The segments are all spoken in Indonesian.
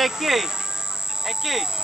aqui, aqui. Aqui.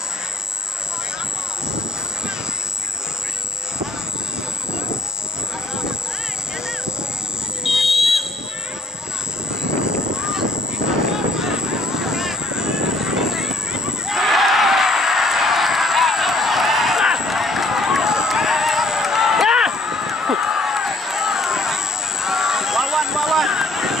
Vai lá.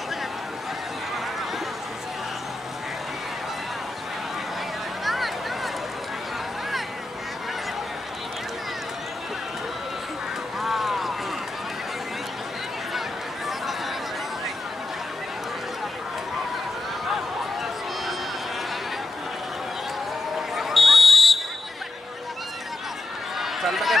Santai ya,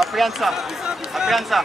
Apriansa. Apriansa.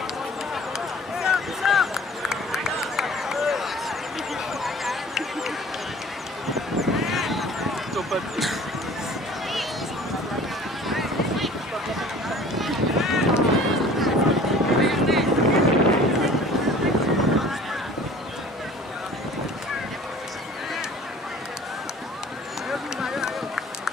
Coba.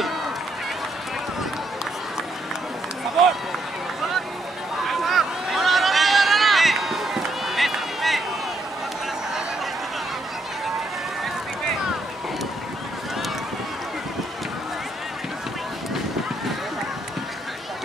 Betul.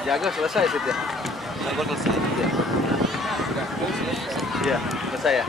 Jaga selesai sih ya. Jago selesai. Iya, selesai ya.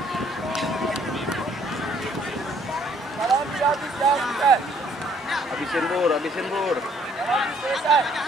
Habisin bur, habisin bur.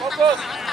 Oh